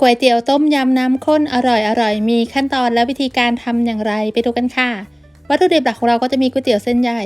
ก๋วยเตี๋ยวต้มยำน้ำข้นอร่อยอร่อยมีขั้นตอนและวิธีการทำอย่างไรไปดูกันค่ะ วัตถุดิบหลักของเราก็จะมีก๋วยเตี๋ยวเส้นใหญ่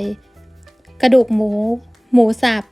กระดูกหมู หมูสับ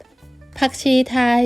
ผักชีไทย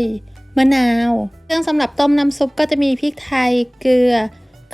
มะนาว เครื่องสำหรับต้มน้ำซุปก็จะมีพริกไทย เกลือ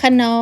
คนอ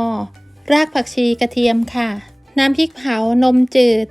รากผักชีกระเทียมค่ะ น้ำพริกเผานมจืด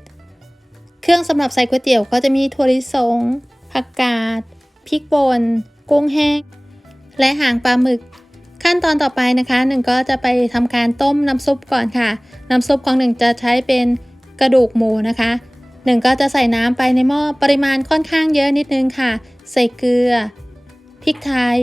เครื่องสำหรับใส่ก๋วยเตี๋ยวก็จะมีถั่วลิสงผักกาดพริกป่นกุ้งแห้ง และหางปลาหมึก ขั้นตอนต่อไปนะคะหนึ่งก็จะไปทำการต้มน้ำซุปก่อนค่ะ น้ำซุปของหนึ่งจะใช้เป็นกระดูกหมูนะคะหนึ่งก็จะใส่น้ำไปในหม้อปริมาณค่อนข้างเยอะนิดนึงค่ะ ใส่เกลือพริกไทย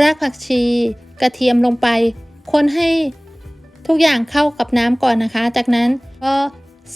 รากผักชี กระเทียมลงไป คนให้ทุกอย่างเข้ากับน้ำก่อนนะคะ จากนั้นก็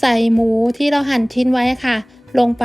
ใส่หมูที่เราหั่นทิ้นไว้ค่ะ ลงไป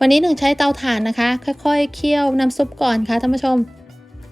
วันนี้หนึ่งใช้เตาถ่านนะคะ ค่อยๆเคี่ยวน้ำซุปก่อนค่ะท่านผู้ชม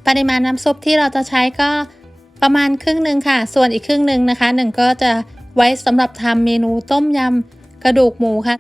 ปริมาณน้ำซุปที่เราจะใช้ก็ประมาณครึ่งหนึ่งค่ะ ส่วนอีกครึ่งหนึ่งนะคะหนึ่งก็จะไว้สำหรับทำเมนูต้มยำกระดูกหมูค่ะ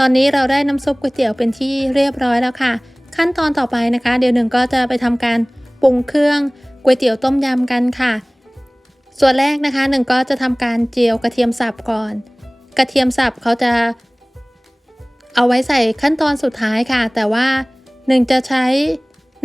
ตอนนี้เราได้น้ำซุปก๋วยเตี๋ยวเป็นที่เรียบร้อยแล้วค่ะ ขั้นตอนต่อไปนะคะ เดี๋ยวหนึ่งก็จะไปทำการปรุงเครื่องก๋วยเตี๋ยวต้มยำกันค่ะ ส่วนแรกนะคะหนึ่งก็จะทำการเจียวกระเทียมสับก่อน กระเทียมสับเขาจะเอาไว้ใส่ขั้นตอนสุดท้ายค่ะ แต่ว่าหนึ่งจะใช้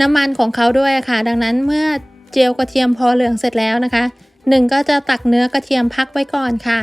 น้ำมันของเขาด้วยค่ะ ดังนั้นเมื่อเจียวกระเทียมพอเหลืองเสร็จแล้วนะคะหนึ่งก็จะตักเนื้อกระเทียมพักไว้ก่อนค่ะ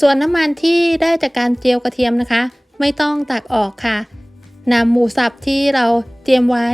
ส่วนน้ำมันที่ได้จากการเจียวกระเทียมนะคะ ไม่ต้องตักออกค่ะ นำหมูสับที่เราเตรียมไว้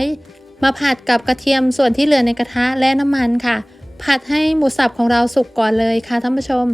มาผัดกับกระเทียมส่วนที่เหลือในกระทะและน้ำมันค่ะ ผัดให้หมูสับของเราสุกก่อนเลยค่ะท่านผู้ชม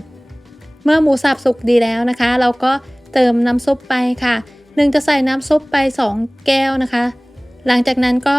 เมื่อหมูสับสุกดีแล้วนะคะ เราก็เติมน้ำซุปไปค่ะหนึ่งจะใส่น้ำซุปไป 2 แก้วนะคะ หลังจากนั้นก็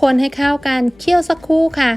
คนให้เข้ากันเคี่ยวสักครู่ค่ะ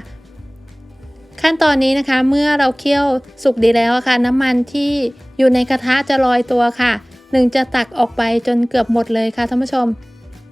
ขั้นตอนนี้นะคะเมื่อเราเคี่ยวสุกดีแล้วค่ะ น้ำมันที่อยู่ในกระทะจะลอยตัวค่ะหนึ่งจะตักออกไปจนเกือบหมดเลยค่ะท่านผู้ชม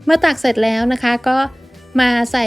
เมื่อตักเสร็จแล้วนะคะก็มาใส่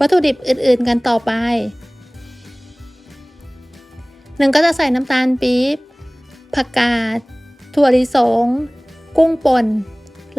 วัตถุดิบอื่นๆกันต่อไปหนึ่งก็จะใส่น้ำตาลปี๊บผักกาด ถั่วลิสง กุ้งป่น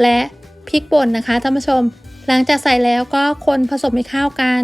และพริกป่นนะคะท่านผู้ชม หลังจากใส่แล้วก็คนผสมให้เข้ากัน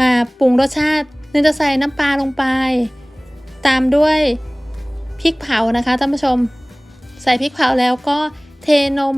มาปรุงรสชาติหนึ่งจะใส่น้ำปลาลงไป ตามด้วยพริกเผานะคะท่านผู้ชม ใส่พริกเผาแล้วก็เทนม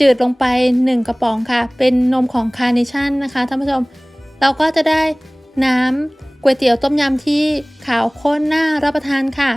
จืดลงไป 1 กระป๋องค่ะ เป็นนมของคาร์เนชั่นนะคะท่านผู้ชม เราก็จะได้น้ำก๋วยเตี๋ยวต้มยำที่ขาวข้นน่ารับประทานค่ะ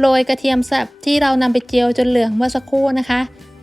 โรยกระเทียมสับที่เรานำไปเจียวจนเหลืองเมื่อสักครู่นะคะ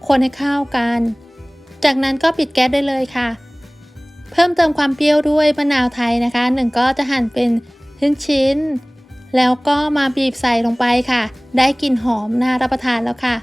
คนให้เข้ากัน จากนั้นก็ปิดแก๊สได้เลยค่ะ เพิ่มเติมความเปรี้ยวด้วยมะนาวไทยนะคะหนึ่งก็จะหั่นเป็นชิ้นๆแล้วก็มาบีบใส่ลงไปค่ะ ได้กลิ่นหอมน่ารับประทานแล้วค่ะ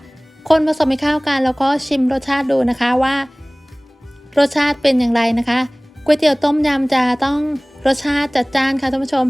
คนผสมให้เข้ากันแล้วก็ชิมรสชาติดูนะคะว่า รสชาติเป็นอย่างไรนะคะก๋วยเตี๋ยวต้มยำจะต้องรสชาติจัดจ้านค่ะท่านผู้ชม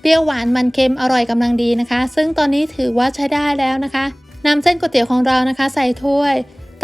เปรี้ยวหวานมันเค็มอร่อยกำลังดีนะคะ ซึ่งตอนนี้ถือว่าใช้ได้แล้วนะคะนำเส้นก๋วยเตี๋ยวของเรานะคะ ใส่ถ้วย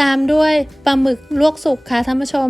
ตามด้วยปลาหมึกลวกสุกค่ะท่านผู้ชม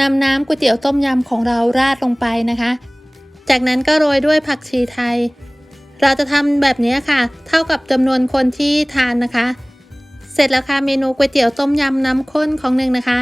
นำน้ำก๋วยเตี๋ยวต้มยำของเราราดลงไปนะคะ จากนั้นก็โรยด้วยผักชีไทย เราจะทำแบบนี้ค่ะ เท่ากับจำนวนคนที่ทานนะคะ เสร็จแล้วค่ะเมนูก๋วยเตี๋ยวต้มยำน้ำข้นของหนึ่งนะคะ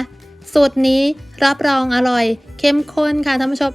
สูตรนี้รับรองอร่อย เข้มข้นค่ะท่านผู้ชม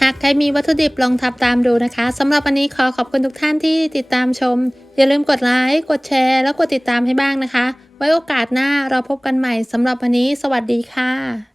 หากใครมีวัตถุดิบลองทำตามดูนะคะสำหรับวันนี้ขอขอบคุณทุกท่านที่ติดตามชม อย่าลืมกดไลค์กดแชร์ แล้วกดติดตามให้บ้างนะคะ ไว้โอกาสหน้าเราพบกันใหม่สำหรับวันนี้ สวัสดีค่ะ